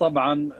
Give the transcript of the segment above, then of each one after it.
طبعا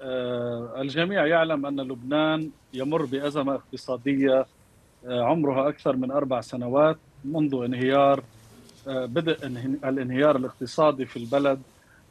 الجميع يعلم أن لبنان يمر بأزمة اقتصادية عمرها أكثر من أربع سنوات منذ انهيار بدء الانهيار الاقتصادي في البلد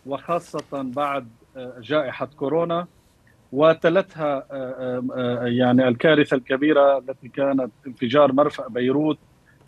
وخاصة بعد جائحة كورونا وتلتها يعني الكارثة الكبيرة التي كانت انفجار مرفأ بيروت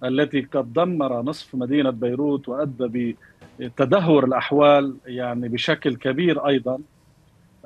التي قد دمر نصف مدينة بيروت وأدى بتدهور الأحوال يعني بشكل كبير أيضا.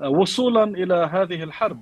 وصولا إلى هذه الحرب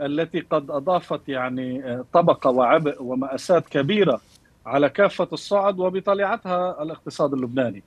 التي قد أضافت يعني طبقة وعبء ومأساة كبيرة على كافة الصعد وبطليعتها الاقتصاد اللبناني.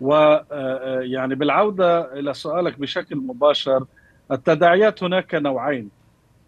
ويعني بالعودة إلى سؤالك بشكل مباشر التداعيات هناك نوعين.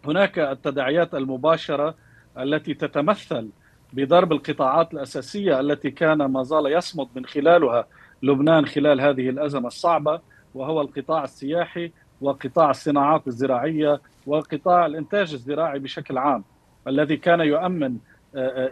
هناك التداعيات المباشرة التي تتمثل بضرب القطاعات الأساسية التي كان ما زال يصمد من خلالها لبنان خلال هذه الأزمة الصعبة وهو القطاع السياحي وقطاع الصناعات الزراعية وقطاع الإنتاج الزراعي بشكل عام الذي كان يؤمن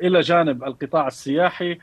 إلى جانب القطاع السياحي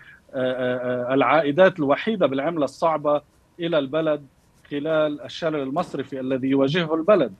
العائدات الوحيدة بالعملة الصعبة إلى البلد خلال الشلل المصرفي الذي يواجهه البلد.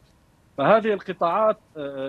فهذه القطاعات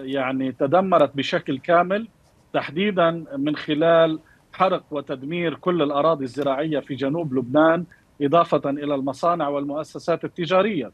يعني تدمرت بشكل كامل تحديدا من خلال حرق وتدمير كل الأراضي الزراعية في جنوب لبنان إضافة إلى المصانع والمؤسسات التجارية.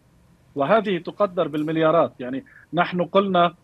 وهذه تقدر بالمليارات. يعني نحن قلنا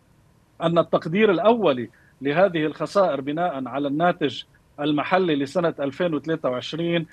أن التقدير الأولي لهذه الخسائر بناء على الناتج المحلي لسنة 2023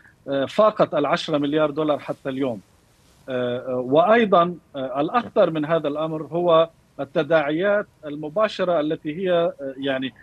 فاقت العشرة مليار دولار حتى اليوم. وأيضا الأخطر من هذا الأمر هو التداعيات المباشرة التي هي يعني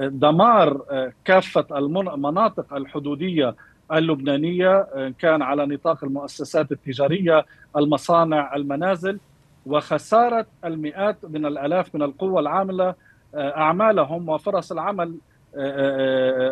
دمار كافة المناطق الحدودية اللبنانية كان على نطاق المؤسسات التجارية، المصانع، المنازل وخسارة المئات من الألاف من القوى العاملة أعمالهم وفرص العمل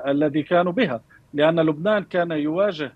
الذي كانوا بها، لأن لبنان كان يواجه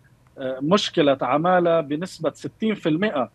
مشكلة عمالة بنسبة 60%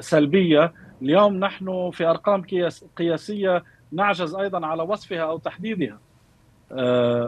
سلبية، اليوم نحن في أرقام قياسية نعجز أيضا على وصفها أو تحديدها.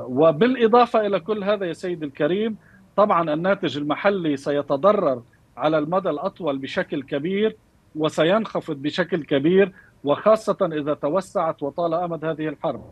وبالإضافة إلى كل هذا يا سيدي الكريم طبعا الناتج المحلي سيتضرر على المدى الأطول بشكل كبير وسينخفض بشكل كبير وخاصة إذا توسعت وطال أمد هذه الحرب.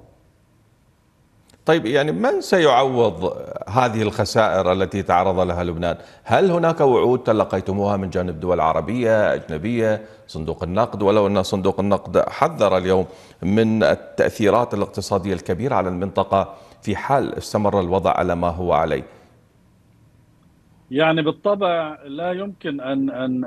طيب يعني من سيعوض هذه الخسائر التي تعرض لها لبنان؟ هل هناك وعود تلقيتموها من جانب دول عربية أجنبية، صندوق النقد ولو أن صندوق النقد حذر اليوم من التأثيرات الاقتصادية الكبيرة على المنطقة في حال استمر الوضع على ما هو عليه؟ يعني بالطبع لا يمكن ان ان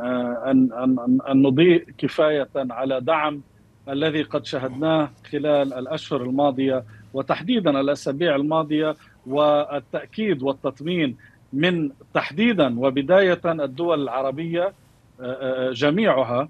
ان ان, أن نضيء كفاية على دعم الذي قد شهدناه خلال الأشهر الماضية وتحديدا الأسابيع الماضية والتأكيد والتطمين من تحديدا وبداية الدول العربية جميعها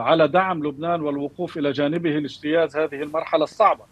على دعم لبنان والوقوف إلى جانبه لاجتياز هذه المرحلة الصعبة.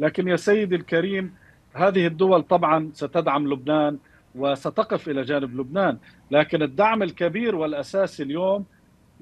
لكن يا سيدي الكريم هذه الدول طبعا ستدعم لبنان وستقف إلى جانب لبنان، لكن الدعم الكبير والاساسي اليوم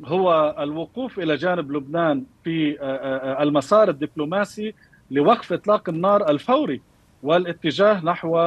هو الوقوف إلى جانب لبنان في المسار الدبلوماسي لوقف إطلاق النار الفوري والاتجاه نحو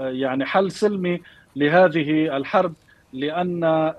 يعني حل سلمي لهذه الحرب لأن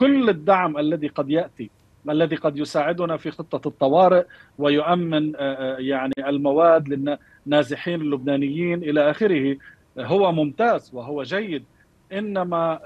كل الدعم الذي قد يأتي الذي قد يساعدنا في خطة الطوارئ ويؤمن يعني المواد للنازحين اللبنانيين إلى آخره هو ممتاز وهو جيد إنما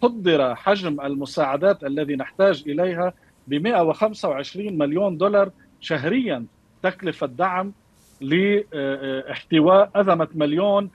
قدر حجم المساعدات الذي نحتاج إليها ب 125 مليون دولار شهريا تكلفة دعم لاحتواء أزمة مليون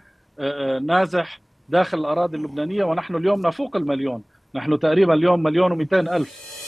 نازح داخل الأراضي اللبنانية ونحن اليوم نفوق المليون. نحن تقريبا اليوم مليون و200 ألف.